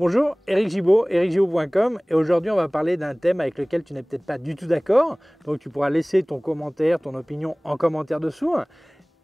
Bonjour, Eric Gibaud, ericgibaud.com et aujourd'hui on va parler d'un thème avec lequel tu n'es peut-être pas du tout d'accord. Donc tu pourras laisser ton commentaire, ton opinion en commentaire dessous.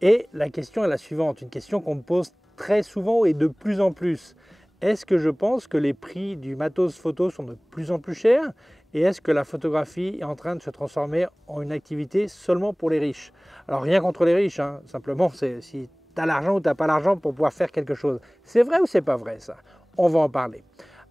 Et la question est la suivante, une question qu'on me pose très souvent et de plus en plus. Est-ce que je pense que les prix du matos photo sont de plus en plus chers Et est-ce que la photographie est en train de se transformer en une activité seulement pour les riches? Alors rien contre les riches, hein. simplement c'est si tu as l'argent ou tu n'as pas l'argent pour pouvoir faire quelque chose. C'est vrai ou c'est pas vrai ça? On va en parler.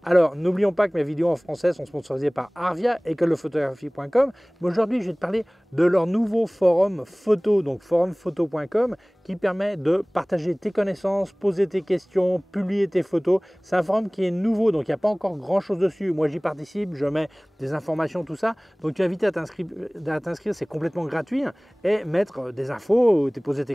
Alors, n'oublions pas que mes vidéos en français sont sponsorisées par Arvia, écolephotographie.com. Mais aujourd'hui, je vais te parler de leur nouveau forum photo, donc forumphoto.com, qui permet de partager tes connaissances, poser tes questions, publier tes photos. C'est un forum qui est nouveau, donc il n'y a pas encore grand chose dessus. Moi, j'y participe, je mets des informations, tout ça. Donc, tu invité à t'inscrire, c'est complètement gratuit. Et mettre des infos, poser tes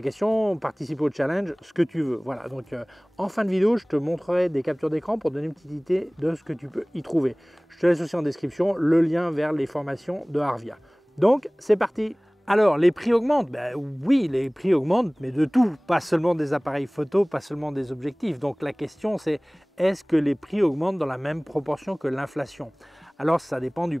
questions, participer au challenge, ce que tu veux. Voilà, donc euh, en fin de vidéo, je te montrerai des captures d'écran pour donner une petite idée de ce que tu peux y trouver. Je te laisse aussi en description le lien vers les formations de Harvia. Donc, c'est parti alors, les prix augmentent ben, Oui, les prix augmentent, mais de tout, pas seulement des appareils photo, pas seulement des objectifs. Donc la question c'est, est-ce que les prix augmentent dans la même proportion que l'inflation? Alors ça dépend du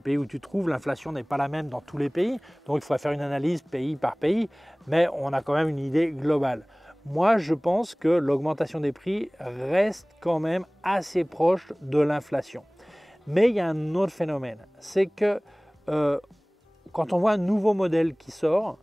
pays où tu trouves, l'inflation n'est pas la même dans tous les pays, donc il faudra faire une analyse pays par pays, mais on a quand même une idée globale. Moi, je pense que l'augmentation des prix reste quand même assez proche de l'inflation. Mais il y a un autre phénomène, c'est que euh, quand on voit un nouveau modèle qui sort,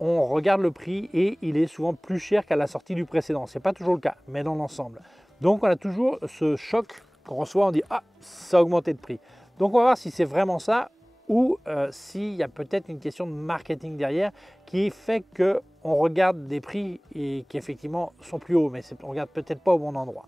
on regarde le prix et il est souvent plus cher qu'à la sortie du précédent. Ce n'est pas toujours le cas, mais dans l'ensemble. Donc on a toujours ce choc qu'on reçoit, on dit ah ça a augmenté de prix. Donc on va voir si c'est vraiment ça ou euh, s'il y a peut-être une question de marketing derrière qui fait qu'on regarde des prix et qui effectivement sont plus hauts, mais on regarde peut-être pas au bon endroit.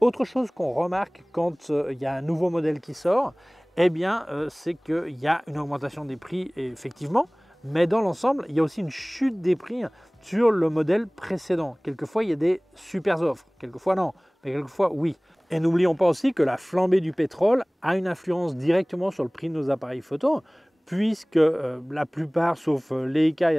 Autre chose qu'on remarque quand euh, il y a un nouveau modèle qui sort, eh bien, euh, c'est qu'il y a une augmentation des prix, effectivement, mais dans l'ensemble, il y a aussi une chute des prix sur le modèle précédent. Quelquefois, il y a des super offres, quelquefois non, mais quelquefois oui. Et n'oublions pas aussi que la flambée du pétrole a une influence directement sur le prix de nos appareils photo puisque euh, la plupart, sauf euh, Leica et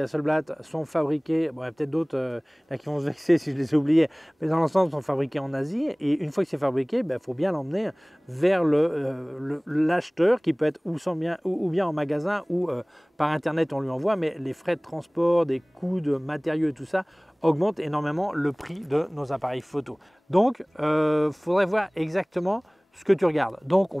Hasselblad, sont fabriqués, bon, il y a peut-être d'autres euh, qui vont se vexer si je les ai oubliés, mais dans l'ensemble, sont fabriqués en Asie. Et une fois que c'est fabriqué, il ben, faut bien l'emmener vers l'acheteur, qui peut être ou, bien, ou, bien en magasin ou par Internet, on lui envoie, mais les frais de transport, des coûts de matériaux et tout ça augmentent énormément le prix de nos appareils photo. Donc, il faudrait voir exactement ce que tu regardes. Donc, on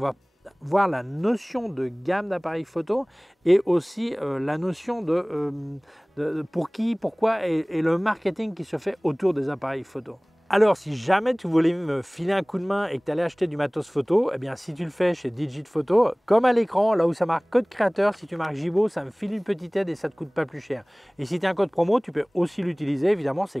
va voir la notion de gamme d'appareils photo et aussi euh, la notion euh, de, pour qui, pourquoi et, le marketing qui se fait autour des appareils photo. Alors, si jamais tu voulais me filer un coup de main et que tu allais acheter du matos photo, eh bien, si tu le fais chez Digit Photo, comme à l'écran, là où ça marque code créateur, si tu marques Gibo, ça me file une petite aide et ça ne te coûte pas plus cher. Et si tu as un code promo, tu peux aussi l'utiliser, évidemment, c'est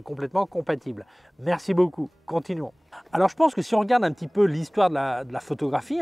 complètement compatible. Merci beaucoup. Continuons. Alors, je pense que si on regarde un petit peu l'histoire de la photographie,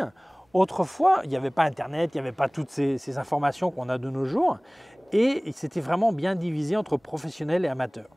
Autrefois, il n'y avait pas Internet, il n'y avait pas toutes ces, informations qu'on a de nos jours, et c'était vraiment bien divisé entre professionnels et amateurs.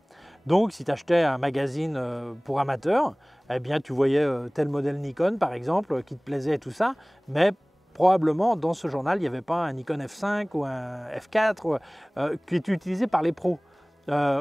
Donc, si tu achetais un magazine euh, pour amateurs, eh bien, tu voyais euh, tel modèle Nikon, par exemple, qui te plaisait et tout ça, mais probablement dans ce journal, il n'y avait pas un Nikon F5 ou un F4 euh, qui était utilisé par les pros.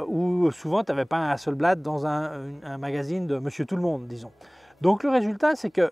ou souvent, tu n'avais pas un Hasselblad dans un, magazine de Monsieur Tout le Monde, disons. Donc, le résultat, c'est que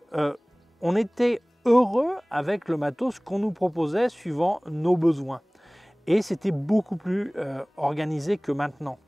on était heureux avec le matos qu'on nous proposait suivant nos besoins. Et c'était beaucoup plus euh, organisé que maintenant.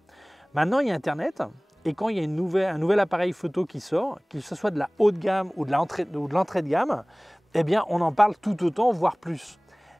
Maintenant, il y a Internet, et quand il y a un nouvel appareil photo qui sort, qu'il soit de la haute gamme ou de l'entrée de, gamme, eh bien, on en parle tout autant, voire plus.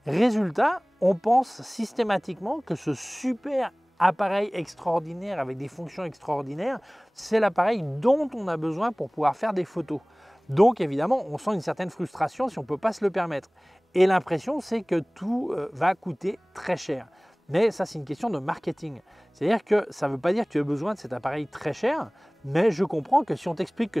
Résultat, on pense systématiquement que ce super appareil extraordinaire avec des fonctions extraordinaires, c'est l'appareil dont on a besoin pour pouvoir faire des photos. Donc évidemment, on sent une certaine frustration si on ne peut pas se le permettre. Et l'impression, c'est que tout euh, va coûter très cher. Mais ça, c'est une question de marketing. C'est-à-dire que ça ne veut pas dire que tu as besoin de cet appareil très cher, mais je comprends que si on t'explique que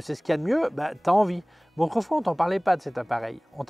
c'est ce qu'il y a de mieux, bah, tu as envie. Mais autrefois, on ne t'en parlait pas de cet appareil. On,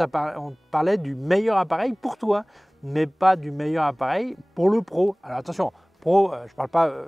parlait du meilleur appareil pour toi, mais pas du meilleur appareil pour le pro. Alors attention, pro, euh, je ne parle pas euh,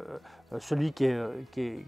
celui qui qui, est,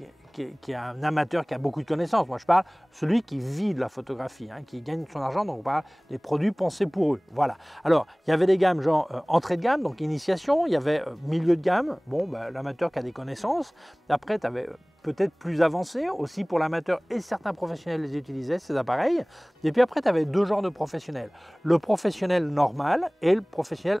un amateur, qui a beaucoup de connaissances. Moi, je parle celui qui vit de la photographie, hein, qui gagne son argent, donc on parle des produits pensés pour eux. Voilà. Alors, il y avait des gammes genre entrée de gamme, donc initiation, il y avait milieu de gamme, bon, bah, l'amateur qui a des connaissances. Après, tu avais peut-être plus avancé, aussi pour l'amateur et certains professionnels les utilisaient, ces appareils. Et puis après, tu avais deux genres de professionnels. Le professionnel normal et le professionnel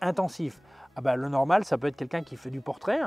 intensif. Ah bah, le normal, ça peut être quelqu'un qui fait du portrait,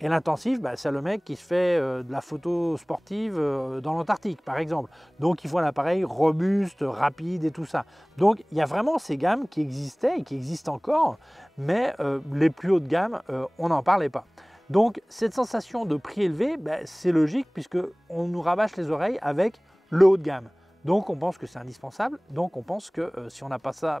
et l'intensif, bah, c'est le mec qui se fait euh, de la photo sportive euh, dans l'Antarctique, par exemple. Donc il faut un appareil robuste, rapide et tout ça. Donc il y a vraiment ces gammes qui existaient et qui existent encore, mais euh, les plus hautes gammes, on n'en parlait pas. Donc cette sensation de prix élevé, ben, c'est logique puisqu'on nous rabâche les oreilles avec le haut de gamme. Donc on pense que c'est indispensable, donc on pense que euh, si on n'a pas ça,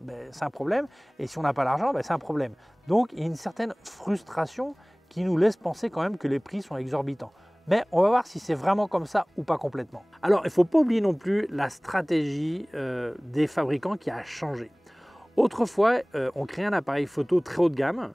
ben, c'est un problème, et si on n'a pas l'argent, ben, c'est un problème. Donc il y a une certaine frustration qui nous laisse penser quand même que les prix sont exorbitants. Mais on va voir si c'est vraiment comme ça ou pas complètement. Alors il ne faut pas oublier non plus la stratégie euh, des fabricants qui a changé. Autrefois, euh, on créait un appareil photo très haut de gamme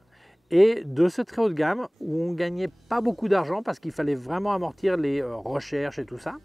et de ce très haut de gamme, où on gagnait pas beaucoup d'argent parce qu'il fallait vraiment amortir les recherches et tout ça,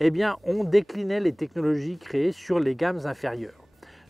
eh on déclinait les technologies créées sur les gammes inférieures.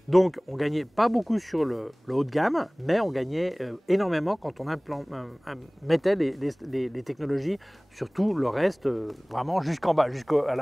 Donc on gagnait pas beaucoup sur le, haut de gamme, mais on gagnait euh, énormément quand on euh, mettait les, technologies sur tout le reste, vraiment jusqu'en bas, jusqu'à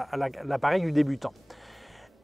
l'appareil du débutant.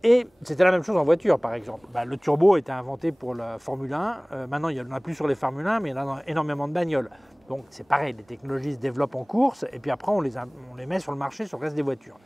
Et c'était la même chose en voiture, par exemple. Bah, le turbo était inventé pour la Formule 1. Euh, maintenant, il n'y en a plus sur les Formule 1, mais il y en a énormément de bagnoles. Donc c'est pareil, les technologies se développent en course, et puis après, les, on les met sur le marché sur le reste des voitures.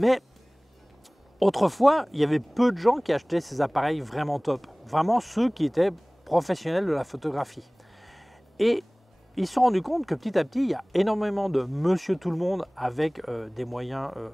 Mais autrefois, il y avait peu de gens qui achetaient ces appareils vraiment top. Vraiment ceux qui étaient professionnels de la photographie. Et ils se sont rendus compte que petit à petit, il y a énormément de monsieur tout le monde avec euh, des moyens euh,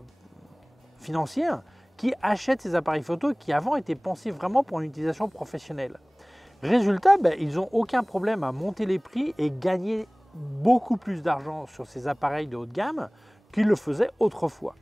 financiers qui achètent ces appareils photo qui avant étaient pensés vraiment pour une utilisation professionnelle. Résultat, ben, ils n'ont aucun problème à monter les prix et gagner beaucoup plus d'argent sur ces appareils de haut de gamme qu'ils le faisaient autrefois.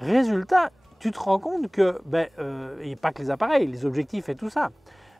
Résultat, tu te rends compte que, ben, euh, et pas que les appareils, les objectifs et tout ça.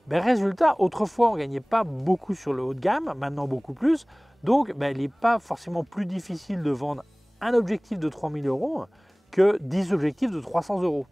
Ben, résultat, autrefois on ne gagnait pas beaucoup sur le haut de gamme, maintenant beaucoup plus. Donc ben, il n'est pas forcément plus difficile de vendre un objectif de 3000 euros que 10 objectifs de 300 euros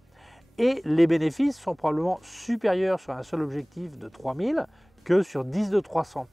et les bénéfices sont probablement supérieurs sur un seul objectif de 3000 que sur 10 de 300.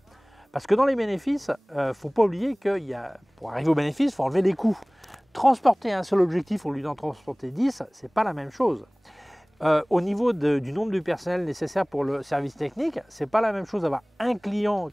Parce que dans les bénéfices, il euh, ne faut pas oublier que y a, pour arriver aux bénéfices, il faut enlever les coûts. Transporter un seul objectif au lieu d'en transporter 10, ce n'est pas la même chose. Euh, au niveau du nombre de personnel nécessaire pour le service technique, ce n'est pas la même chose d'avoir un client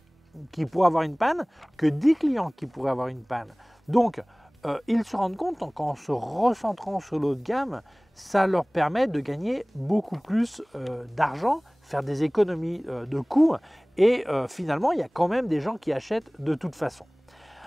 qui pourrait avoir une panne que 10 clients qui pourraient avoir une panne. Donc, euh, ils se rendent compte qu'en se recentrant sur l'autre gamme, ça leur permet de gagner beaucoup plus euh, d'argent, faire des économies de coûts et finalement il y a quand même des gens qui achètent de toute façon.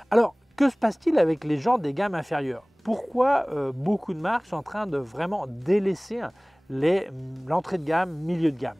Alors que se passe-t-il avec les gens des gammes inférieures? Pourquoi beaucoup de marques sont en train de vraiment délaisser l'entrée de gamme, milieu de gamme?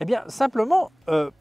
Eh bien simplement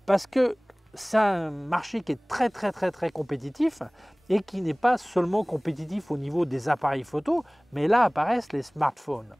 parce que c'est un marché qui est très très très très compétitif et qui n'est pas seulement compétitif au niveau des appareils photo, mais là apparaissent les smartphones.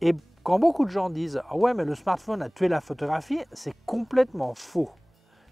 Et quand beaucoup de gens disent ah ouais mais le smartphone a tué la photographie, c'est complètement faux.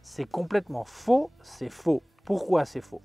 C'est complètement faux, c'est faux. Pourquoi c'est faux?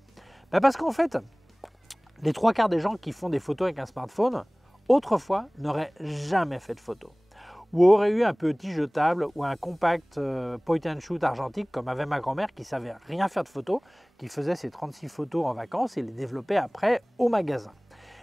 Ben Parce qu'en fait, les trois quarts des gens qui font des photos avec un smartphone, autrefois, n'auraient jamais fait de photos ou aurait eu un petit jetable ou un compact euh, point and shoot argentique comme avait ma grand-mère qui savait rien faire de photos, qui faisait ses 36 photos en vacances et les développait après au magasin.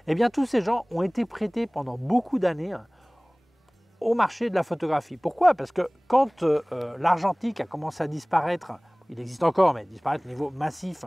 Eh bien tous ces gens ont été prêtés pendant beaucoup d'années au marché de la photographie. Pourquoi? Parce que quand euh, euh, l'argentique a commencé à disparaître, il existe encore mais disparaître au niveau massif,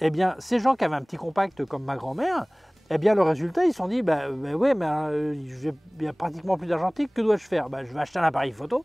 eh bien ces gens qui avaient un petit compact comme ma grand-mère, eh bien, le résultat, ils se sont dit, ben, ben oui, mais euh, il pratiquement plus d'argentique, que dois-je faire? Ben, Je vais acheter un appareil photo.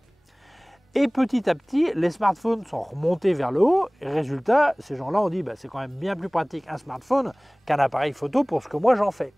Et petit à petit, les smartphones sont remontés vers le haut. Et résultat, ces gens-là ont dit, ben, c'est quand même bien plus pratique un smartphone qu'un appareil photo pour ce que moi j'en fais.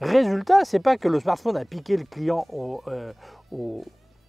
Résultat, c'est pas que le smartphone a piqué le client euh,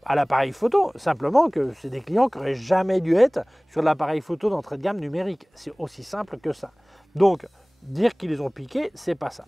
à l'appareil photo, simplement que c'est des clients qui n'auraient jamais dû être sur l'appareil photo d'entrée de gamme numérique. C'est aussi simple que ça. Donc, dire qu'ils les ont piqués, c'est pas ça.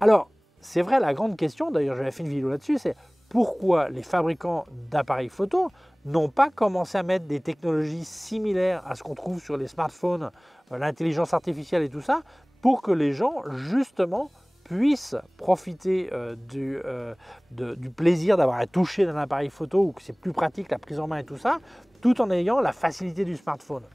Alors, c'est vrai, la grande question, d'ailleurs j'avais fait une vidéo là-dessus, c'est pourquoi les fabricants d'appareils photo n'ont pas commencé à mettre des technologies similaires à ce qu'on trouve sur les smartphones, euh, l'intelligence artificielle et tout ça, pour que les gens, justement, puissent profiter euh, du, euh, du, plaisir d'avoir à toucher d'un appareil photo ou que c'est plus pratique la prise en main et tout ça, tout en ayant la facilité du smartphone.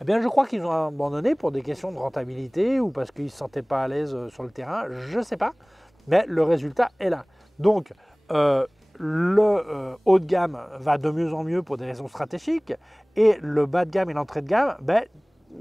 Eh bien, je crois qu'ils ont abandonné pour des questions de rentabilité ou parce qu'ils ne se sentaient pas à l'aise euh, sur le terrain, je ne sais pas, mais le résultat est là. Donc, le haut de gamme va de mieux en mieux pour des raisons stratégiques et le bas de gamme et l'entrée de gamme ben,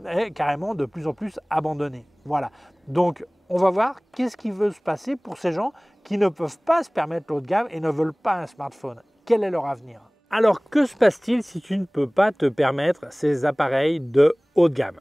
est carrément de plus en plus abandonné. Voilà. Donc, on va voir qu'est-ce qui veut se passer pour ces gens qui ne peuvent pas se permettre l'haut de gamme et ne veulent pas un smartphone. Quel est leur avenir? Alors, que se passe-t-il si tu ne peux pas te permettre ces appareils de haut de gamme?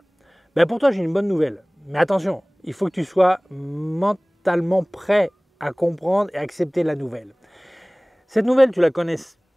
Ben Pour toi, j'ai une bonne nouvelle. Mais attention, il faut que tu sois mentalement prêt à comprendre et accepter la nouvelle. Cette nouvelle, tu la connais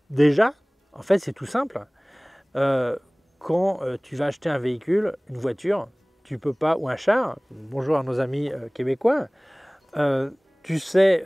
déjà. En fait, c'est tout simple. Euh, quand euh, tu vas acheter un véhicule, une voiture, tu peux pas, ou un char, bonjour à nos amis euh, québécois, euh, tu sais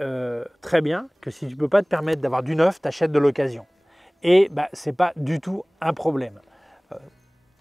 très bien que si tu ne peux pas te permettre d'avoir du neuf, tu achètes de l'occasion. Et bah, ce n'est pas du tout un problème.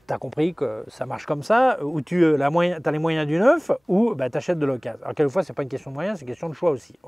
tu as compris que ça marche comme ça, ou tu as les moyens du neuf, ou bah, tu achètes de l'occasion. Alors quelquefois, ce n'est pas une question de moyens, c'est une question de choix aussi.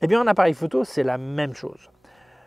Eh bien, en appareil photo, c'est la même chose.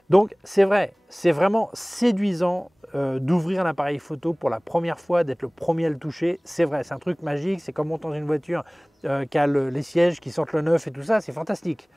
Donc, c'est vrai, c'est vraiment séduisant euh, d'ouvrir un appareil photo pour la première fois, d'être le premier à le toucher, c'est vrai, c'est un truc magique, c'est comme monter dans une voiture euh, qui a les sièges qui sortent le neuf et tout ça, c'est fantastique.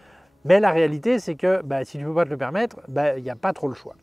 Mais la réalité, c'est que bah, si tu ne peux pas te le permettre, bah, il n'y a pas trop le choix.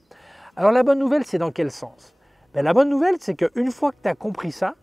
Alors la bonne nouvelle, c'est dans quel sens? Ben, La bonne nouvelle, c'est qu'une fois que tu as compris ça,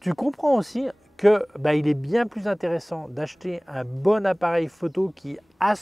tu comprends aussi que bah, il est bien plus intéressant d'acheter un bon appareil photo qui, a,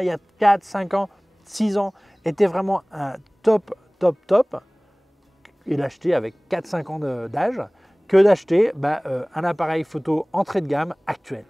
il y a 4, 5 ans, 6 ans, était vraiment un top, top, top, et l'acheter avec 4-5 ans d'âge que d'acheter bah, euh, un appareil photo entrée de gamme actuel.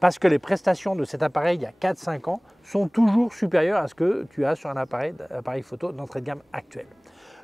Parce que les prestations de cet appareil il y a 4-5 ans sont toujours supérieures à ce que tu as sur un appareil, appareil photo d'entrée de gamme actuel.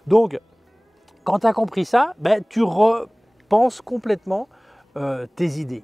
Donc, quand tu as compris ça, bah, tu repenses complètement euh, tes idées.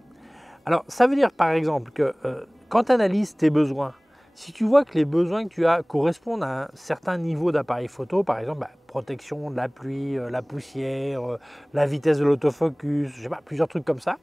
Alors, ça veut dire par exemple que euh, quand tu analyses tes besoins, si tu vois que les besoins que tu as correspondent à un certain niveau d'appareil photo, par exemple, bah, protection de la pluie, euh, la poussière, euh, la vitesse de l'autofocus, je plusieurs trucs comme ça,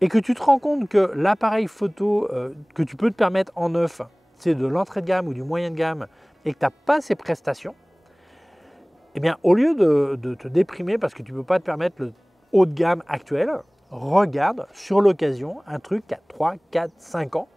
et que tu te rends compte que l'appareil photo euh, que tu peux te permettre en neuf, c'est de l'entrée de gamme ou du moyen de gamme, et que tu n'as pas ces prestations, eh bien, au lieu de, de te déprimer parce que tu ne peux pas te permettre le haut de gamme actuel, regarde sur l'occasion un truc qui a 3, 4, 5 ans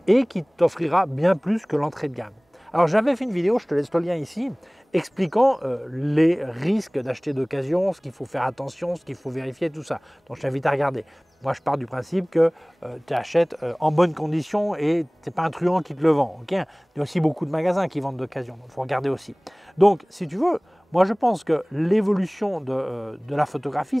et qui t'offrira bien plus que l'entrée de gamme. Alors j'avais fait une vidéo, je te laisse le lien ici, expliquant euh, les risques d'acheter d'occasion, ce qu'il faut faire attention, ce qu'il faut vérifier, tout ça. Donc je t'invite à regarder. Moi je pars du principe que euh, tu achètes euh, en bonne condition et ce n'est pas un truand qui te le vend. Il y a aussi beaucoup de magasins qui vendent d'occasion, donc il faut regarder aussi. Donc si tu veux, moi je pense que l'évolution de, de la photographie,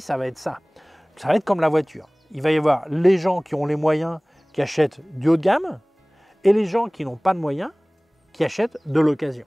ça va être ça. Ça va être comme la voiture. Il va y avoir les gens qui ont les moyens qui achètent du haut de gamme, et les gens qui n'ont pas de moyens, qui achètent de l'occasion.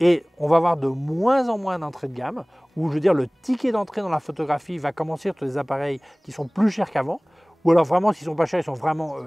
Et on va avoir de moins en moins d'entrées de gamme, où je veux dire le ticket d'entrée dans la photographie va commencer sur des appareils qui sont plus chers qu'avant, ou alors vraiment s'ils sont pas chers, ils sont vraiment... Euh,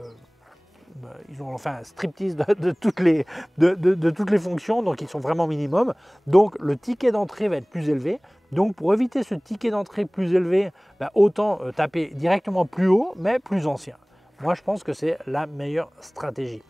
euh, ils ont enfin un striptease de, toutes les, de, toutes les fonctions, donc ils sont vraiment minimum. Donc le ticket d'entrée va être plus élevé. Donc pour éviter ce ticket d'entrée plus élevé, bah, autant euh, taper directement plus haut, mais plus ancien. Moi je pense que c'est la meilleure stratégie.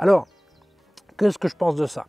Alors, qu'est-ce que je pense de ça?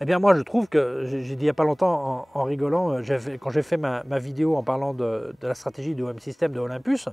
Eh bien, moi, je trouve que, j'ai dit il n'y a pas longtemps en, rigolant, euh, quand j'ai fait ma, vidéo en parlant de, la stratégie du OM System de Olympus,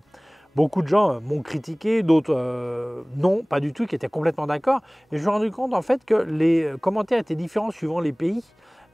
beaucoup de gens euh, m'ont critiqué, d'autres euh, non, pas du tout, qui étaient complètement d'accord. Et je me suis rendu compte en fait que les commentaires étaient différents suivant les pays.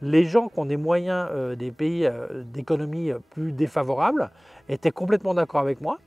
Les gens qui ont des moyens des pays d'économie plus défavorables étaient complètement d'accord avec moi.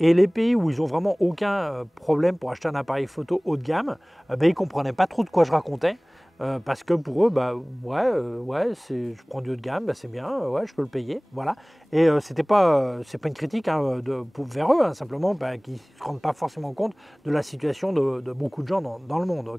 Et les pays où ils n'ont vraiment aucun euh, problème pour acheter un appareil photo haut de gamme, euh, ben, ils ne comprenaient pas trop de quoi je racontais. Euh, parce que pour eux, bah, ouais, ouais je prends du haut de gamme, bah, c'est bien, ouais, je peux le payer. Voilà. Et ce c'était pas, pas une critique hein, de, vers eux, hein, simplement bah, qu'ils ne se rendent pas forcément compte de la situation de, beaucoup de gens dans, le monde.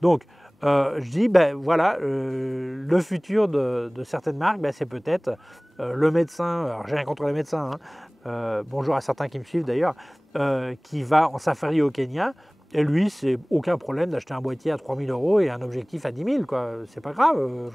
Donc, je dis, ben voilà, le futur de, certaines marques, c'est peut-être le médecin, alors j'ai rien contre les médecins, hein, euh, bonjour à certains qui me suivent d'ailleurs, euh, qui va en safari au Kenya. Et lui, c'est aucun problème d'acheter un boîtier à 3000 euros et un objectif à 10 000. C'est pas grave. Euh,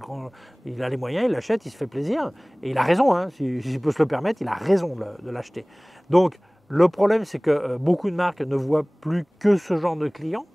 il a les moyens, il l'achète, il se fait plaisir. Et il a raison. Hein. S'il peut se le permettre, il a raison de, l'acheter. Donc, Le problème, c'est que beaucoup de marques ne voient plus que ce genre de clients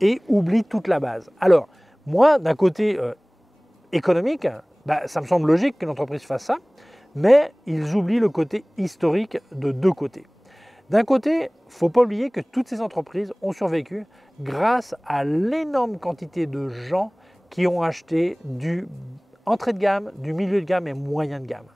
et oublient toute la base. Alors, moi, d'un côté économique, bah, ça me semble logique qu'une entreprise fasse ça, mais ils oublient le côté historique de deux côtés. D'un côté, il ne faut pas oublier que toutes ces entreprises ont survécu grâce à l'énorme quantité de gens qui ont acheté du entrée de gamme, du milieu de gamme et moyen de gamme.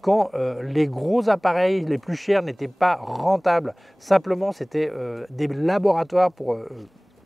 Quand euh, les gros appareils les plus chers n'étaient pas rentables, simplement c'était euh, des laboratoires pour euh,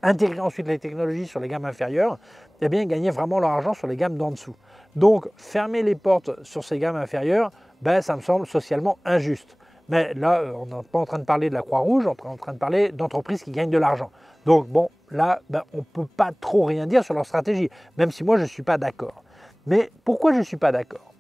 intégrer ensuite les technologies sur les gammes inférieures, eh bien ils gagnaient vraiment leur argent sur les gammes d'en dessous. Donc fermer les portes sur ces gammes inférieures, ben, ça me semble socialement injuste. Mais là, on n'est pas en train de parler de la Croix-Rouge, on est en train de parler d'entreprises qui gagnent de l'argent. Donc bon, là, ben, on ne peut pas trop rien dire sur leur stratégie, même si moi je ne suis pas d'accord. Mais pourquoi je ne suis pas d'accord?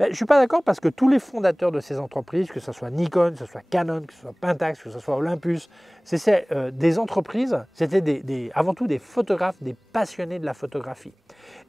Ben, Je ne suis pas d'accord parce que tous les fondateurs de ces entreprises, que ce soit Nikon, que ce soit Canon, que ce soit Pentax, que ce soit Olympus, c'est euh, des entreprises, c'était avant tout des photographes, des passionnés de la photographie.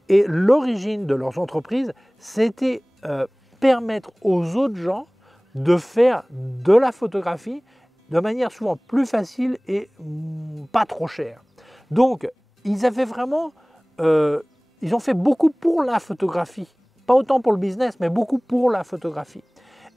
Et l'origine de leurs entreprises, c'était euh, permettre aux autres gens de faire de la photographie de manière souvent plus facile et mm, pas trop chère. Donc, ils avaient vraiment, euh, ils ont fait beaucoup pour la photographie, pas autant pour le business, mais beaucoup pour la photographie.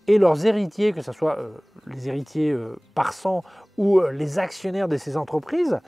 Et leurs héritiers, que ce soit euh, les héritiers euh, par sang ou les actionnaires de ces entreprises,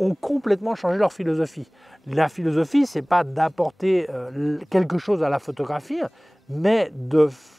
ont complètement changé leur philosophie. La philosophie, c'est pas d'apporter quelque chose à la photographie, mais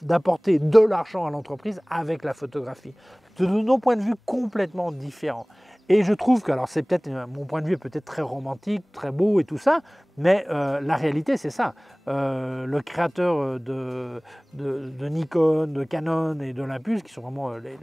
d'apporter de, l'argent à l'entreprise avec la photographie. De nos points de vue complètement différents. Et je trouve que, alors c'est peut-être, euh, mon point de vue est peut-être très romantique, très beau et tout ça, mais euh, la réalité c'est ça. Euh, le créateur de, Nikon, de Canon et d'Olympus, qui sont vraiment les,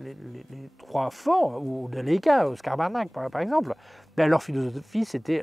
trois forts, ou de Leica, Oscar Barnack par, exemple, ben, leur philosophie c'était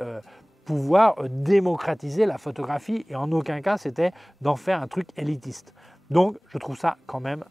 pouvoir démocratiser la photographie et en aucun cas c'était d'en faire un truc élitiste. Donc je trouve ça quand même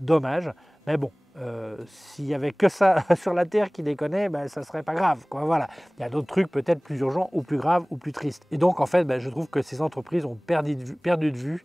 dommage, mais bon, euh, s'il n'y avait que ça sur la Terre qui déconnait, ben, ça ne serait pas grave. Quoi. Voilà. Il y a d'autres trucs peut-être plus urgents ou plus graves ou plus tristes. Et donc en fait, ben, je trouve que ces entreprises ont perdu de vue, vue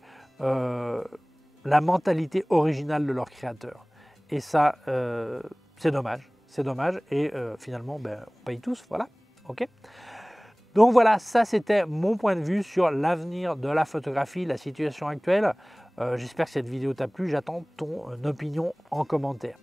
la mentalité originale de leurs créateurs. Et ça, c'est dommage. C'est dommage. Et finalement, ben, on paye tous. Voilà. OK donc voilà, ça c'était mon point de vue sur l'avenir de la photographie, la situation actuelle. Euh, j'espère que cette vidéo t'a plu, j'attends ton euh, opinion en commentaire.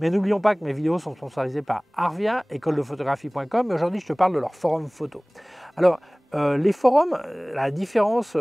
Mais n'oublions pas que mes vidéos sont sponsorisées par Arvia, école de photographie.com, et aujourd'hui je te parle de leur forum photo. Alors, euh, les forums, la différence,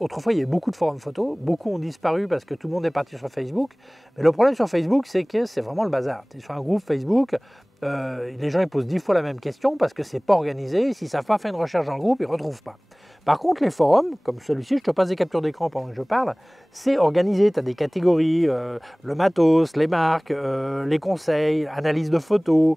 autrefois il y avait beaucoup de forums photos, beaucoup ont disparu parce que tout le monde est parti sur Facebook, mais le problème sur Facebook c'est que c'est vraiment le bazar. Tu es sur un groupe Facebook, les gens ils posent dix fois la même question parce que c'est pas organisé. S'ils ne savent pas faire une recherche dans le groupe, ils ne retrouvent pas. Par contre, les forums, comme celui-ci, je te passe des captures d'écran pendant que je parle, c'est organisé. Tu as des catégories, euh, le matos, les marques, euh, les conseils, analyse de photos,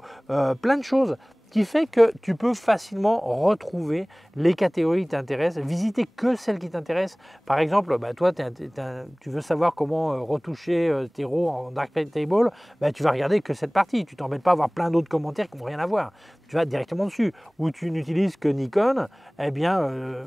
plein de choses qui fait que tu peux facilement retrouver les catégories qui t'intéressent, visiter que celles qui t'intéressent. Par exemple, bah, toi, tu veux savoir comment euh, retoucher euh, tes RAW en Dark Table, bah, tu vas regarder que cette partie. Tu t'embêtes pas à avoir plein d'autres commentaires qui n'ont rien à voir. Tu vas directement dessus. Ou tu n'utilises que Nikon, eh bien, euh,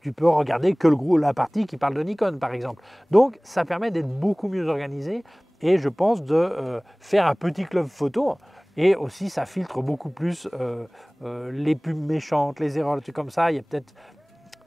tu peux regarder que le gros, la partie qui parle de Nikon, par exemple. Donc, ça permet d'être beaucoup mieux organisé et je pense de faire un petit club photo et aussi, ça filtre beaucoup plus euh, euh, les pubs méchantes, les erreurs, des trucs comme ça. Il y a peut-être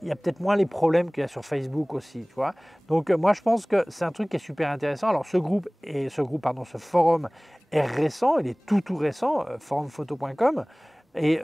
il y a peut-être moins les problèmes qu'il y a sur Facebook aussi, tu vois. Donc euh, moi je pense que c'est un truc qui est super intéressant. Alors ce groupe et ce groupe pardon, ce forum est récent, il est tout tout récent, forumphoto.com et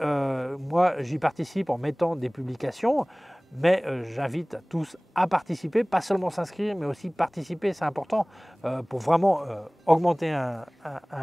moi j'y participe en mettant des publications. Mais euh, j'invite tous à participer, pas seulement s'inscrire, mais aussi participer, c'est important euh, pour vraiment euh, augmenter un,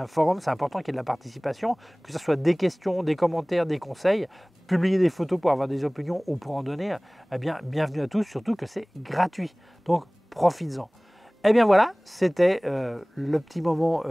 forum, c'est important qu'il y ait de la participation, que ce soit des questions, des commentaires, des conseils, publier des photos pour avoir des opinions ou pour en donner, eh bien bienvenue à tous, surtout que c'est gratuit, donc profites-en. Eh bien voilà, c'était le petit moment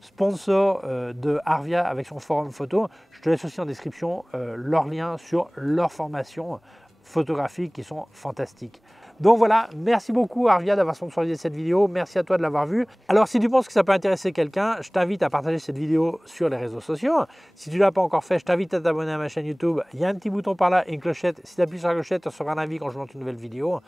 sponsor de Arvia avec son forum photo. Je te laisse aussi en description leur lien sur leur formation photographiques qui sont fantastiques. Donc voilà, merci beaucoup Arvia d'avoir sponsorisé cette vidéo, merci à toi de l'avoir vue. Alors si tu penses que ça peut intéresser quelqu'un, je t'invite à partager cette vidéo sur les réseaux sociaux. Si tu ne l'as pas encore fait, je t'invite à t'abonner à ma chaîne YouTube. Il y a un petit bouton par là et une clochette. Si tu appuies sur la clochette, tu recevras un avis quand je monte une nouvelle vidéo.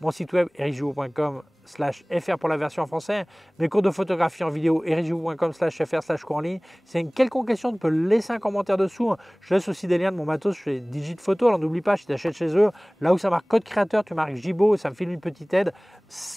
Mon site web ericjouo.com slash fr pour la version française. Mes cours de photographie en vidéo, erigio.com slash fr slash cours en ligne. C'est une quelconque question, tu peux laisser un commentaire dessous. Je laisse aussi des liens de mon matos, fais Digit Photo. Alors n'oublie pas, si tu achètes chez eux, là où ça marque code créateur, tu marques Jibo, ça me file une petite aide.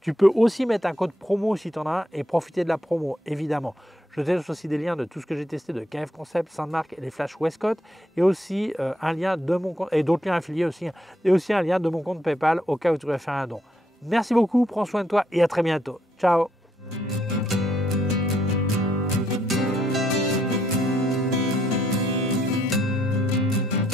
Tu peux aussi mettre un code promo si tu en as un et profiter de la promo, évidemment. Je te laisse aussi des liens de tout ce que j'ai testé de KF Concept, Sandmark et les Flash Westcott et aussi euh, un lien de mon compte, et d'autres liens affiliés aussi, hein, et aussi un lien de mon compte PayPal au cas où tu voudrais faire un don. Merci beaucoup, prends soin de toi et à très bientôt. Ciao